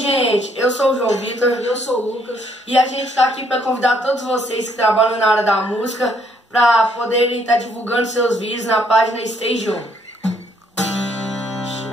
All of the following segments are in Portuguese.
gente, eu sou o João Vitor. Eu sou o Lucas. E a gente está aqui para convidar todos vocês que trabalham na área da música para poderem estar tá divulgando seus vídeos na página Stage 1.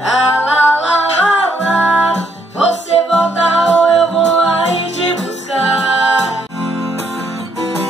Xalalalala, você volta ou eu vou aí te buscar.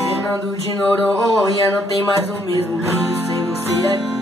Fernando de Noronha não tem mais o mesmo brilho sem você aqui.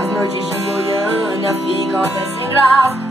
As noites de Goiânia ficam até sem graça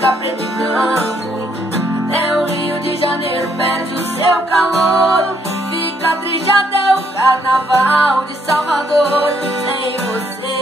fica preto e branco. Até o Rio de Janeiro perde o seu calor. Fica triste até o carnaval de Salvador. Sem você,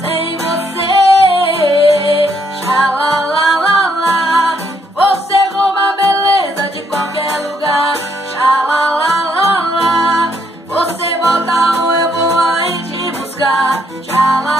sem você. Xalalalala. Você rouba a beleza de qualquer lugar. Xalalalala. Você volta ou eu vou aí te buscar. Xalalalala.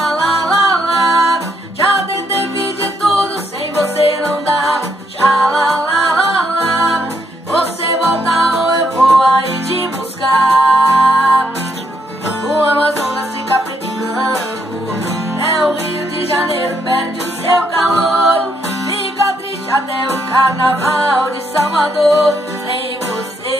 O Amazonas fica preto e branco. É o Rio de Janeiro, perde o seu calor. Fica triste até o Carnaval de Salvador. Sem você,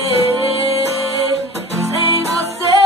sem você.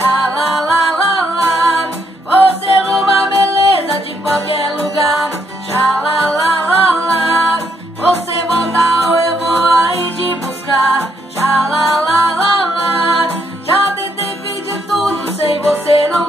Xalalalala Você é uma beleza de qualquer lugar. Xalalalala Você volta ou eu vou aí te buscar. Xalalalala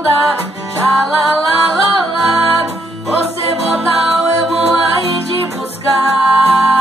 onda, já lá lá lá lá. Você voltar ou eu vou aí te buscar.